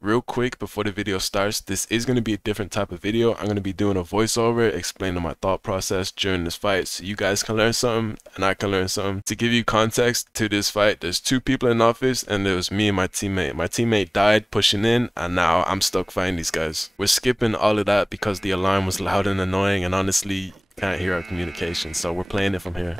real quick before the video starts this is going to be a different type of video i'm going to be doing a voiceover explaining my thought process during this fight so you guys can learn something and i can learn something to give you context to this fight there's two people in office and there was me and my teammate my teammate died pushing in and now i'm stuck fighting these guys we're skipping all of that because the alarm was loud and annoying and honestly can't hear our communication so we're playing it from here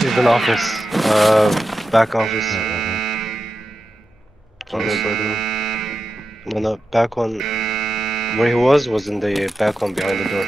He's in office. Uh, back office. Uh, on the bedroom. No, no, back one. Where he was was in the back one behind the door.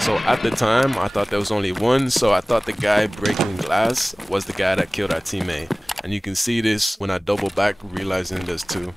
So at the time, I thought there was only one, so I thought the guy breaking glass was the guy that killed our teammate. And you can see this when I double back, realizing there's two.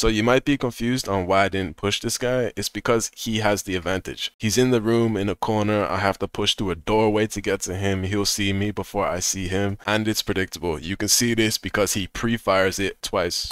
So you might be confused on why I didn't push this guy. It's because he has the advantage. He's in the room in a corner. I have to push through a doorway to get to him. He'll see me before I see him. And it's predictable. You can see this because he pre-fires it twice.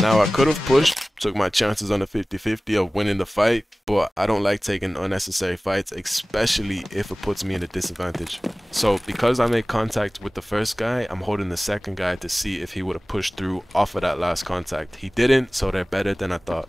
Now I could have pushed, took my chances on the 50-50 of winning the fight, but I don't like taking unnecessary fights, especially if it puts me in a disadvantage. So because I made contact with the first guy, I'm holding the second guy to see if he would have pushed through off of that last contact. He didn't, so they're better than I thought.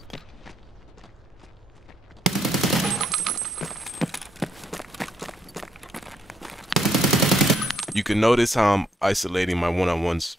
You can notice how I'm isolating my one-on-ones.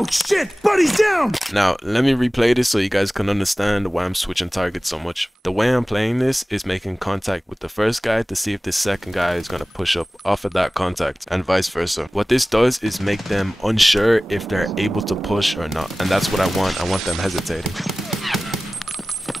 Oh shit, buddy's down! Now, let me replay this so you guys can understand why I'm switching targets so much. The way I'm playing this is making contact with the first guy to see if the second guy is going to push up off of that contact and vice versa. What this does is make them unsure if they're able to push or not. And that's what I want. I want them hesitating.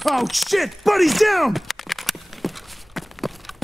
Oh shit, buddy's down!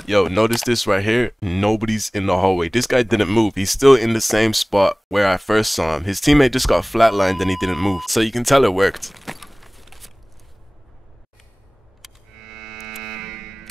Yo, notice this right here. Nobody's in the hallway. This guy didn't move. He's still in the same spot where I first saw him. His teammate just got flatlined and he didn't move. So you can tell it worked.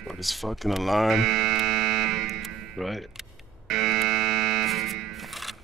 Bro, this fucking alarm. Right.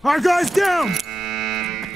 Our guy's down!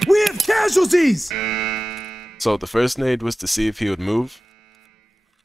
We have casualties! So the first nade was to see if he would move.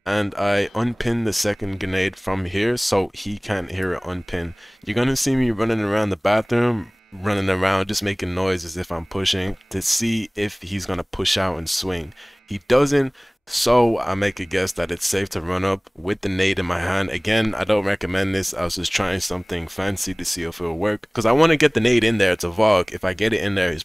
And I unpin the second grenade from here so he can't hear it unpin. You're gonna see me running around the bathroom, running around just making noise as if I'm pushing to see if he's gonna push out and swing. He doesn't, so I make a guess that it's safe to run up with the nade in my hand. Again, I don't recommend this. I was just trying something fancy to see if it'll work. Because I want to get the nade in there to Vogue. If I get it in there, he's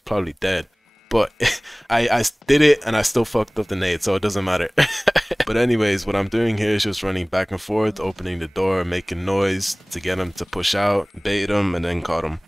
probably dead. But I, I did it and I still fucked up the nade, so it doesn't matter. but anyways, what I'm doing here is just running back and forth, opening the door, making noise to get him to push out, bait him, and then caught him.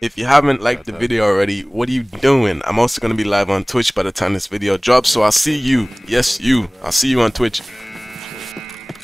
If you haven't liked the video already, what are you doing? I'm also going to be live on Twitch by the time this video drops, so I'll see you. Yes, you. I'll see you on Twitch.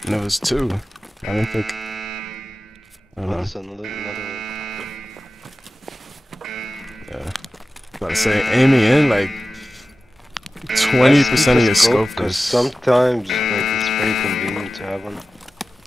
No, it's two. I didn't think... I don't Oh, know. About to say, aiming in like 20% of your scope Because sometimes like, it's very convenient to have one.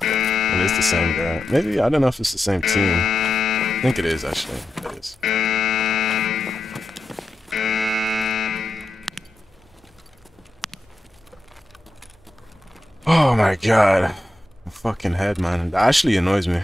It is the same guy. Maybe, I don't know if it's the same team. I think it is, actually. It is. Oh my god. My fucking head, man. That actually annoys me.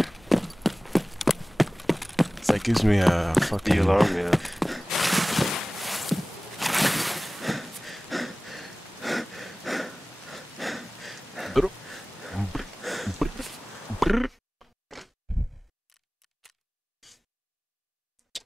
It's like gives me a fucking... The alarm, yeah.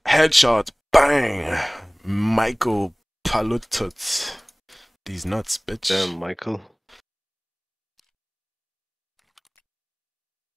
Headshot, bang! Michael Palutut. These nuts, bitch. Damn, Michael.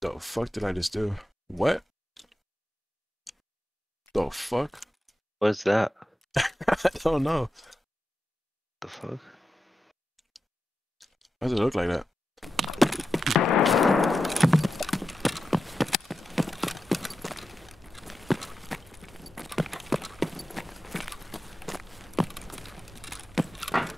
The fuck did I just do? What? The fuck? What's that? I don't know. The fuck? Why does it look like that?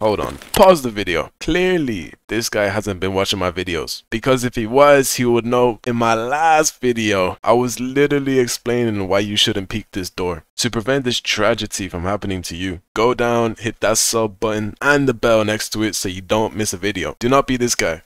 Hold on. Pause the video. Clearly, this guy hasn't been watching my videos. Because if he was, he would know in my last video, I was literally explaining why you shouldn't peek this door. To prevent this tragedy from happening to you, go down, hit that sub button and the bell next to it so you don't miss a video. Do not be this guy.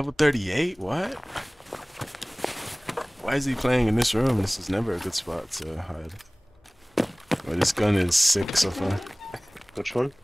Level 38? What? Why is he playing in this room? This is never a good spot to hide. Well, this gun is sick so far. Which one?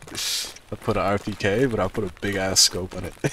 I put an RPK, but I put a big ass scope on it.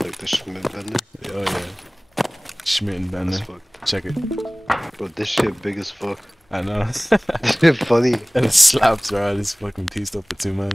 Like the Schmidt bender? oh yeah. Schmidt and Bender. Check it. Bro, this shit big as fuck. I know. This shit funny. and it slaps right. It's fucking pieced up for two man.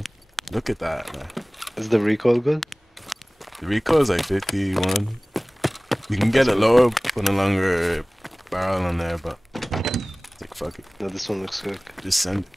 Look at that, man. Is the recoil good? The recoil is like 51. You can get it lower, put a longer barrel on there, but like fuck it. No, this one looks good. Just send it.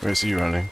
Where's he running?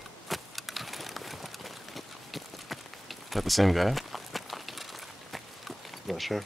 Is That the same guy? Not sure.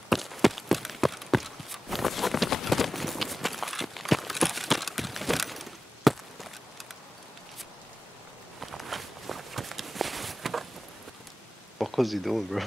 What was he doing, bro?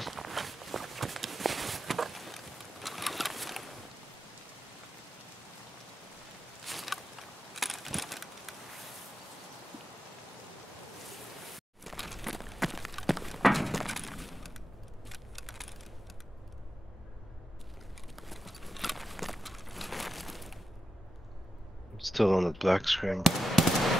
Still on the black screen.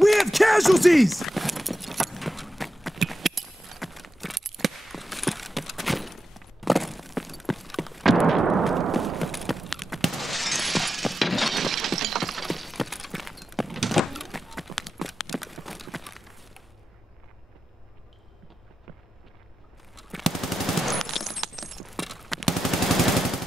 We have casualties!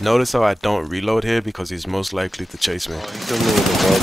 Notice how I don't reload here because he's most likely to chase me. Oh, he killed me with a wall.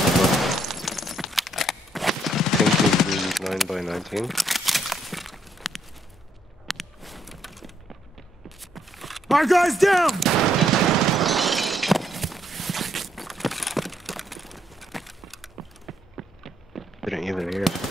I think he's 9 by 19. Our guy's down! Didn't even hear. it.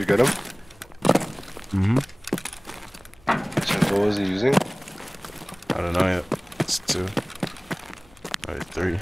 You get him? Mm-hmm. Check, what was he using? I don't know yet. It's two. Alright, three.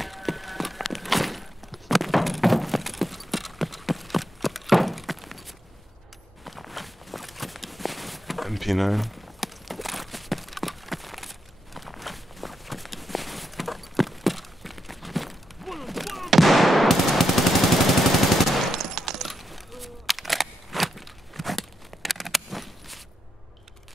MP9.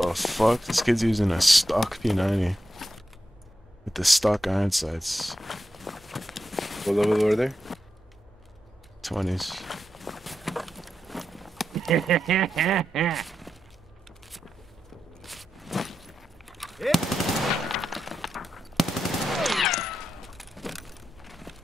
The fuck? This kid's using a stock P90 with the stock iron sights. What level were they? 20s.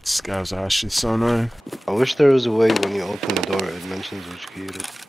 Scavs are actually so annoying. I wish there was a way when you open the door it mentions which key it is.